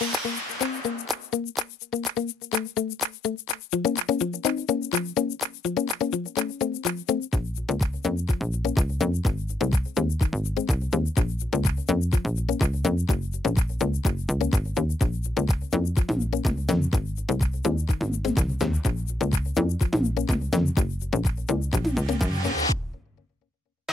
Música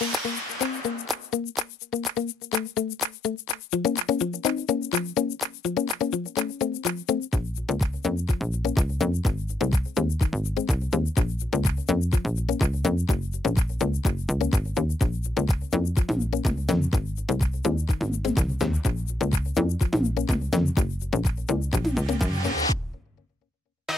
嗯嗯嗯